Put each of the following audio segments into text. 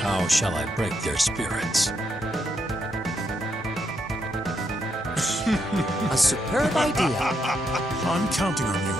How shall I break their spirits? A superb idea. I'm counting on you.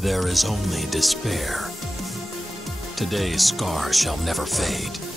There is only despair. Today's scar shall never fade.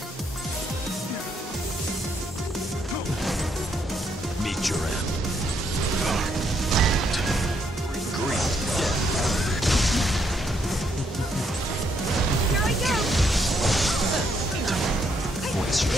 Someone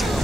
around.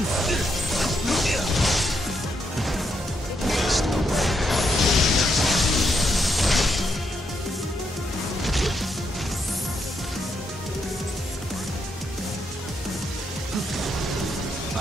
I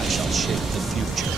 shall shape the future.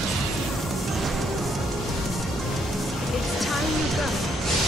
It's time you go.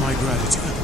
My gratitude.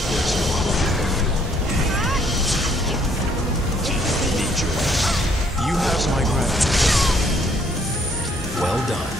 No hope. Meet your end. You have my gratitude. Well done.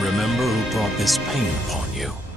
Remember who brought this pain upon you. You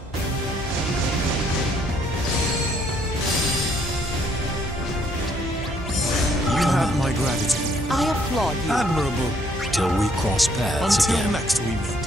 have my gratitude. I applaud you. Admirable. Till we cross paths Until again. next we meet.